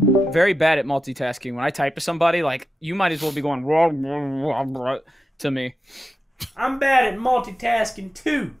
very bad at multitasking. When I type to somebody, like you might as well be going "Rah, rah, rah, rah," to me. I'm bad at multitasking too.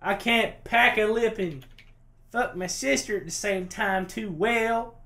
I can't pack a lip and fuck my sister at the same time too well.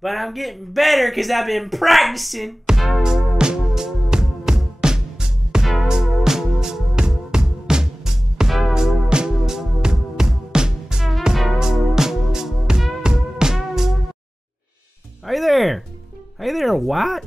But I'm getting better because I've been practicing. Hey there. Hey there, White.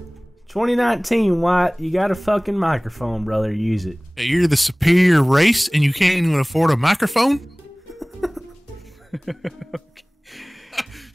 2019, White. You got a fucking microphone, brother. Use it. Hey, You're the superior race and you can't even afford a microphone?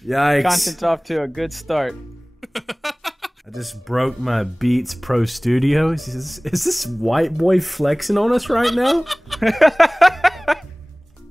Yikes. Content's off to a good start. I just broke my Beats Pro Studio. Is this, is this white boy flexing on us right now?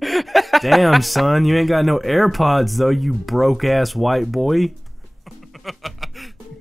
Damn, son, you ain't got no AirPods though, you broke ass white boy.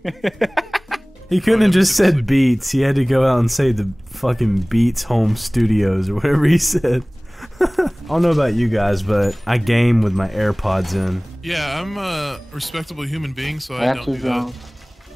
He couldn't have just said Beats. He had to go out and say the fucking Beats Home Studios or whatever he said. I don't know about you guys, but I game with my AirPods in. Yeah, I'm a respectable human being, so I I don't do that.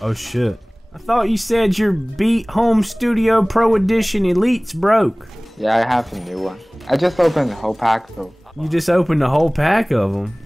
Oh shit. I thought you said your Beat Home Studio Pro Edition Elites broke. Yeah, I have a new one. I just opened the whole pack though. You just opened a whole pack of them.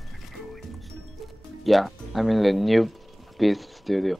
Yeah, I'm in the new Beats Studio.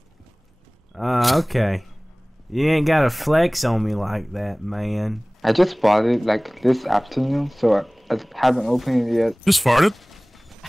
Ah, okay. You ain't gotta flex on me like that, man. I just bought it like this afternoon, so I, I haven't opened it yet. Just farted?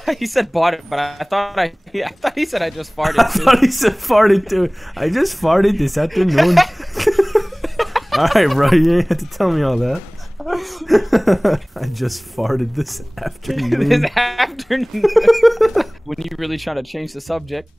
he said bought it, but I, I thought I, I thought he said I just farted. I too. thought he said farted too. I just farted this afternoon. Alright, bro, you ain't have to tell me all that. I just farted this afternoon. this afternoon. afternoon. when you really try to change the subject,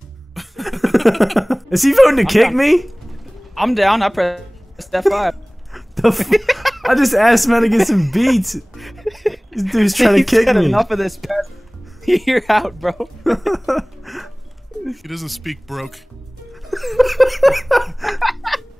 Is he voting to kick down. me? I'm down. I pressed F5. The f- I just asked him how to get some beats. This dude's trying to He's kick had me. enough of this. past- You're out, bro. He doesn't speak broke.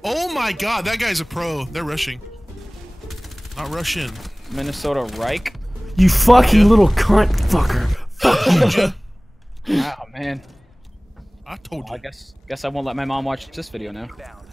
oh my god, that guy's a pro. They're rushing. Not Russian. Minnesota Reich. You fucking little cunt fucker. Told ya. Oh man. I told you. I guess guess I won't let my mom watch this video now.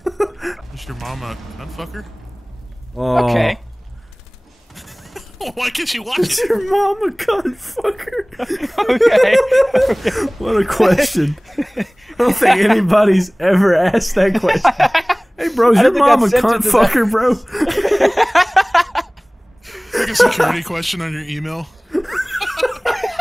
Is your mom a cunt Oh. Okay. Why can't she watch Is it? your mom a cunt fucker? Okay. What a question. I don't think anybody's ever asked that question. Hey, bro, is your don't mom a that cunt sentence is that- fucker, bro? Like a security question on your email.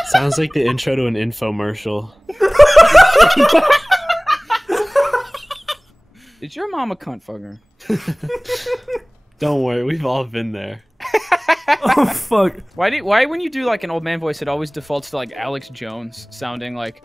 Sounds like the intro to an infomercial. Is your mom a cunt fucker? Don't worry, we've all been there. Oh, fuck. Why do why when you do like an old man voice, it always defaults to like Alex Jones sounding like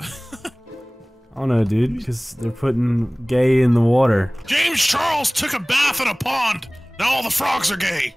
I don't know, dude, because they're putting gay in the water. James Charles took a bath in a pond. Now all the frogs are gay.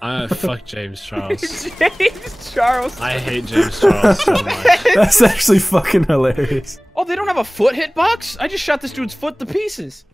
Uh, fuck James Charles. James Charles. I hate James Charles so much. That's actually fucking hilarious. Oh, they don't have a foot hitbox? I just shot this dude's foot to pieces.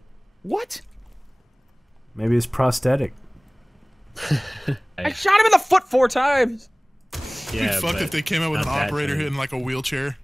What? Maybe it's prosthetic. I shot him in the foot four times. Be Yeah, fucked but if they came out with an operator hitting like a wheelchair.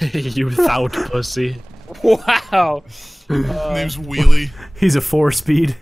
you without pussy. Wow. Name's Wheelie. He's a four speed.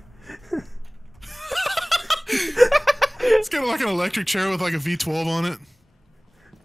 It's like an electric chair with like a V12 on it.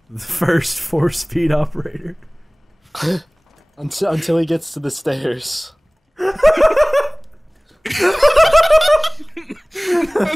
The first four speed operator. Until, until he gets to the stairs. That's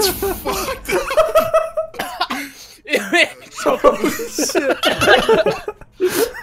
fucked.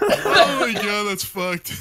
Oh my god, that's fucked.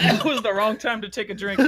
that was the wrong time to take a drink.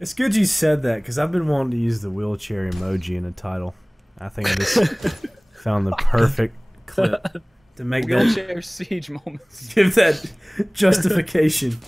It's good you said that because I've been wanting to use the wheelchair emoji in a title. I think I just found the perfect clip to make that Wheelchair siege moments. give that justification.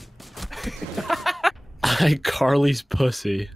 iCarly's pussy.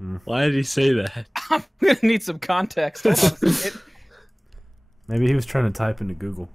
Mm. Why did he say that? I'm gonna need some context. Hold on. Maybe he was trying to type into Google.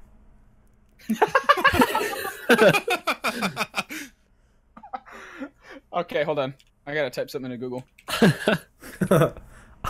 Okay, hold on. I gotta type something into Google.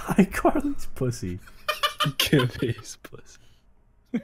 iCarly's pussy. Give his pussy.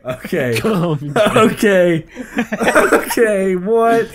Okay. Okay. okay, what?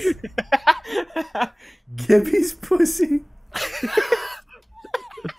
Gibby's pussy.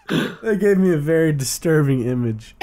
that gave me a very disturbing image.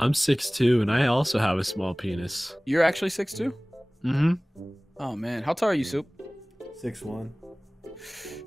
I'm six 6'2 and I also have a small penis. You're actually six two. Mm-hmm. Oh man, how tall are you, Soup? Six one.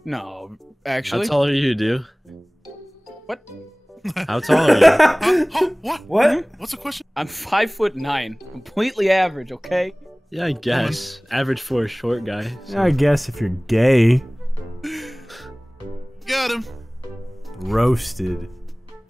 No, How actually. tall are you, dude? What? How tall are you? Oh, what? What? What's the question? I'm five foot nine, completely average. Okay. Yeah, I guess. Average for a short guy. so- I guess if you're gay, Got him. roasted.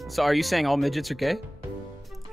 So are you saying all midgets are gay?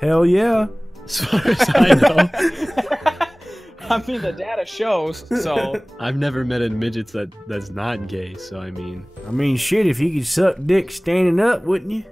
Hell yeah. As far as I know, I mean, the data shows. So I've never met a midget that that's not gay. So I mean, I mean, shit, if you could suck dick standing up, wouldn't you?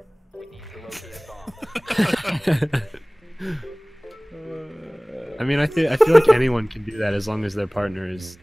I mean, I feel I feel like anyone can do that as long as their partner is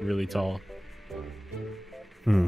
really tall. hmm.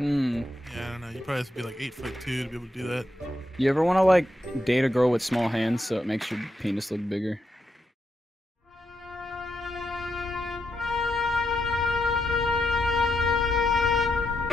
Yeah, I don't know. You probably have to be like eight foot two to be able to do that. You ever want to like date a girl with small hands so it makes your penis look bigger?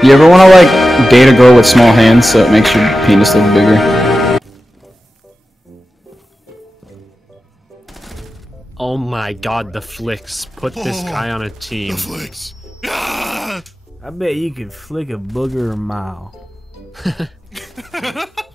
You ever want to like date a girl with small hands so it makes your penis look bigger? Oh my god, the flicks! Put this Oh. guy on a team. The flicks. Ah! I bet you could flick a booger a mile.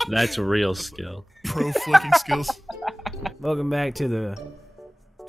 That's a real skill. Pro flicking skills. Welcome back to the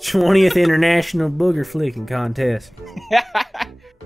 20th International Booger Flicking Contest.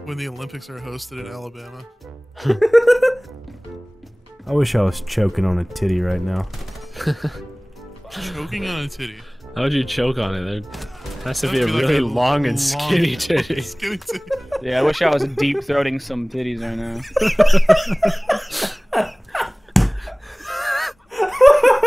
When the Olympics are hosted in Alabama. I wish I was choking on a titty right now. Choking on a titty. How would you choke on it? There has to That be a would be like really a long and skinny titty. Skinny titty. Yeah, I wish I was deep throating some titties right now.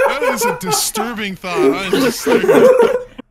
That is a disturbing thought. I am disturbed.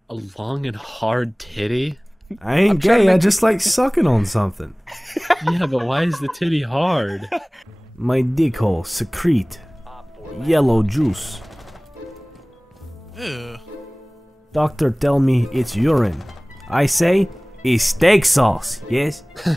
A long and hard titty? I ain't trying to gay, I just like sucking on something. Yeah, but why is the titty hard? My dick hole secrete yellow juice. Ew. Doctor tell me it's urine. I say it's steak sauce, yes?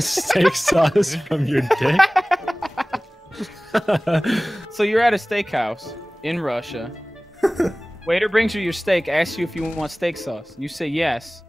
Steak sauce from your dick? So you're at a steakhouse in Russia. Waiter brings you your steak, asks you if you want steak sauce. You say yes,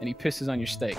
and he pisses on your steak.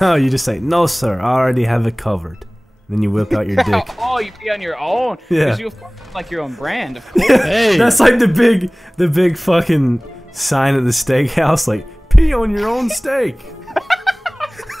No, you just say, no sir, I already have it covered. Then you whip out your dick. oh, you pee on your own? Yeah. Because you of course like your own brand, of course. Hey! That's like the big, the big fucking sign at the steakhouse, like, pee on your own steak.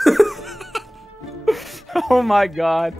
oh my god.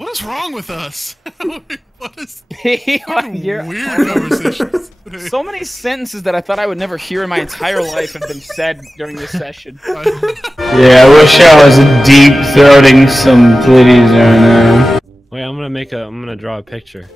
What is wrong with us? what is Pee on your weird conversations? So many sentences that I thought I would never hear in my entire life have been said during this session. Yeah, I wish I was deep throating some titties right now. Wait, I'm gonna make a. I'm gonna draw a picture.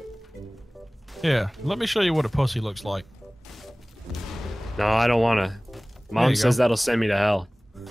Yeah, let me show you what a pussy looks like. No, I don't wanna. Mom says go. that'll send me to hell.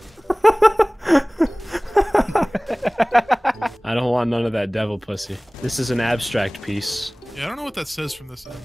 I don't want none of that devil pussy. This is an abstract piece. yeah, I don't know what that says from this end.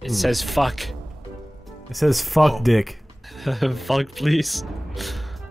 It says fuck. It says fuck Oh. dick. fuck, please.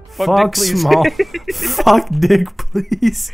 Fuck, dick, please. small. fuck dick, please.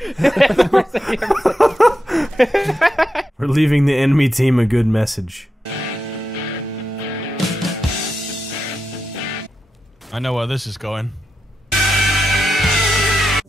We're leaving the enemy team a good message. I know where this is going. You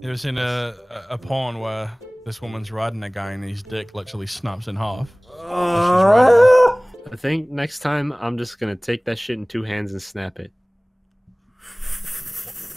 ever seen a, a, a porn where this woman's riding a guy and his dick literally snaps in half? Uh, I think next time I'm just gonna take that shit in two hands and snap it.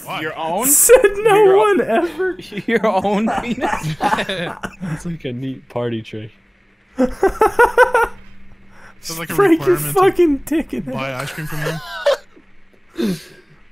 Why? Your own? Said no You're- one ever. Your own penis? It's like a neat party trick. Sounds like a Break your fucking dick in buy ice cream from them.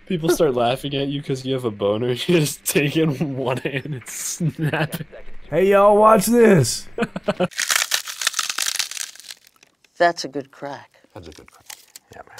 People start laughing at you because you have a boner. You just take it in one hand and snap it. Hey y'all, watch this. That's a good crack. That's a good crack. Yeah, man.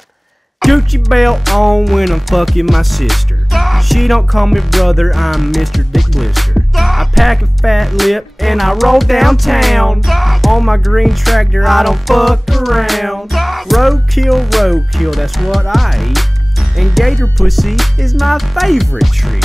Gucci belt on when I'm fucking my sister. She don't call me brother, I'm Mr. Dick Blister. I pack a fat lip and I roll downtown. On my green tractor, I don't fuck around. Roadkill, roadkill, that's what I eat. And gator pussy is my favorite treat.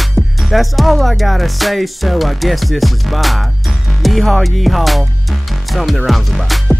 That's all I gotta say, so I guess this is bye. Yeehaw, yeehaw, something that rhymes with bye.